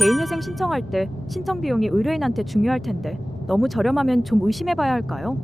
개인회생 신청할 때 신청 비용이 의뢰인한테 중요할 텐데 너무 저렴하면 좀 의심해봐야 할까요?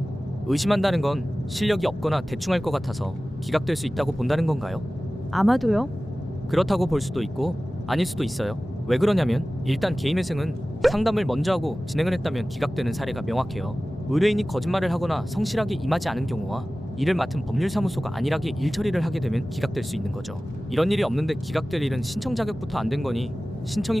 의심한다는 건 실력이 없거나 대충 할 것 같아서 기각될 수 있다고 본다는 건가요? 아마도요. 그렇다고 볼 수도 있고 아닐 수도 있어요. 왜 그러냐면 일단 개인회생은 상담을 먼저 하고 진행을 했다면 기각되는 사례가 명확해요. 의뢰인이 거짓말을 하거나 성실하게 임하지 않은 경우와 이를 맡은 법률사무소가 안일하게 일 처리를 하게 되면 기각될 수 있는 거죠. 이런 일이 없는데 기각될 일은 신청 자격부터 안 된 거니 신청이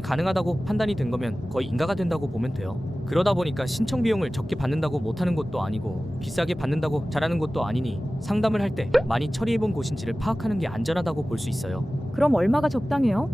가능하다고 판단이 된 거면 거의 인가가 된다고 보면 돼요. 그러다 보니까 신청 비용을 적게 받는다고 못하는 것도 아니고 비싸게 받는다고 잘하는 것도 아니니 상담을 할 때 많이 처리해본 곳인지를 파악하는 게 안전하다고 볼 수 있어요. 그럼 얼마가 적당해요?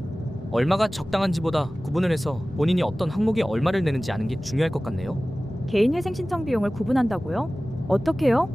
얼마가 적당한지보다 구분을 해서 본인이 어떤 항목에 얼마를 내는지 아는 게 중요할 것 같네요. 개인회생 신청 비용을 구분한다고요? 어떻게요?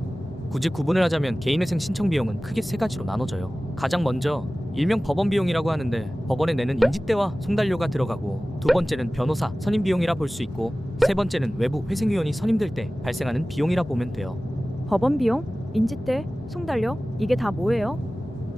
굳이 구분을 하자면 개인회생 신청 비용은 크게 세 가지로 나눠져요. 가장 먼저 일명 법원 비용이라고 하는데 법원에 내는 인지대와 송달료가 들어가고 두 번째는 변호사 선임 비용이라 볼 수 있고 세 번째는 외부 회생위원이 선임될 때 발생하는 비용이라 보면 돼요. 법원 비용, 인지대, 송달료 이게 다 뭐예요?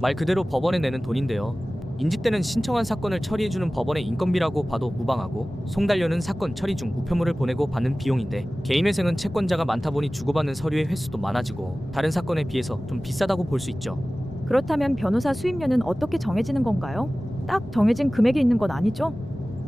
말 그대로 법원에 내는 돈인데요. 인지대는 신청한 사건을 처리해주는 법원의 인건비라고 봐도 무방하고 송달료는 사건 처리 중 우편물을 보내고 받는 비용인데 개인회생은 채권자가 많다 보니 주고받는 서류의 횟수도 많아지고 다른 사건에 비해서 좀 비싸다고 볼 수 있죠. 그렇다면 변호사 수임료는 어떻게 정해지는 건가요? 딱 정해진 금액이 있는 건 아니죠?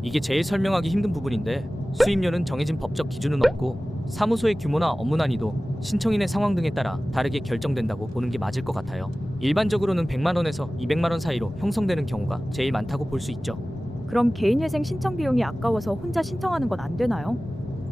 이게 제일 설명하기 힘든 부분인데 수임료는 정해진 법적 기준은 없고 사무소의 규모나 업무 난이도, 신청인의 상황 등에 따라 다르게 결정된다고 보는 게 맞을 것 같아요. 일반적으로는 100만 원에서 200만 원 사이로 형성되는 경우가 제일 많다고 볼 수 있죠. 그럼 개인회생 신청 비용이 아까워서 혼자 신청하는 건 안 되나요?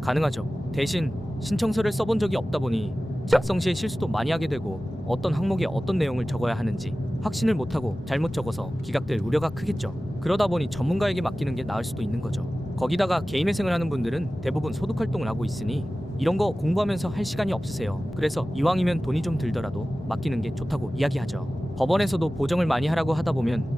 가능하죠. 대신 신청서를 써본 적이 없다 보니 작성 시에 실수도 많이 하게 되고 어떤 항목에 어떤 내용을 적어야 하는지 확신을 못하고 잘못 적어서 기각될 우려가 크겠죠. 그러다 보니 전문가에게 맡기는 게 나을 수도 있는 거죠. 거기다가 개인회생을 하는 분들은 대부분 소득 활동을 하고 있으니 이런 거 공부하면서 할 시간이 없으세요. 그래서 이왕이면 돈이 좀 들더라도 맡기는 게 좋다고 이야기하죠. 법원에서도 보정을 많이 하라고 하다 보면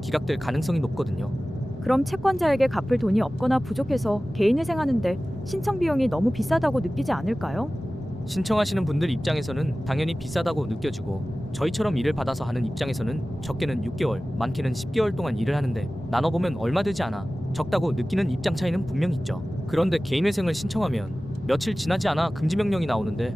기각될 가능성이 높거든요. 그럼 채권자에게 갚을 돈이 없거나 부족해서 개인회생하는데 신청 비용이 너무 비싸다고 느끼지 않을까요? 신청하시는 분들 입장에서는 당연히 비싸다고 느껴지고 저희처럼 일을 받아서 하는 입장에서는 적게는 6개월, 많게는 10개월 동안 일을 하는데 나눠보면 얼마 되지 않아 적다고 느끼는 입장 차이는 분명 있죠. 그런데 개인회생을 신청하면 며칠 지나지 않아 금지 명령이 나오는데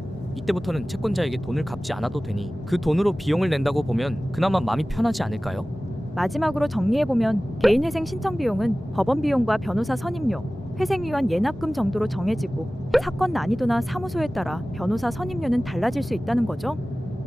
이때부터는 채권자에게 돈을 갚지 않아도 되니 그 돈으로 비용을 낸다고 보면 그나마 마음이 편하지 않을까요? 마지막으로 정리해보면 개인회생 신청 비용은 법원 비용과 변호사 선임료, 회생위원 예납금 정도로 정해지고 사건 난이도나 사무소에 따라 변호사 선임료는 달라질 수 있다는 거죠.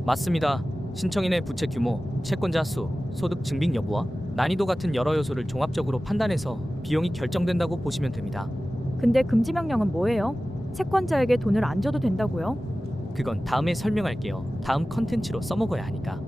맞습니다. 신청인의 부채 규모, 채권자 수, 소득 증빙 여부와 난이도 같은 여러 요소를 종합적으로 판단해서 비용이 결정된다고 보시면 됩니다. 근데 금지 명령은 뭐예요? 채권자에게 돈을 안 줘도 된다고요? 그건 다음에 설명할게요. 다음 컨텐츠로 써먹어야 하니까.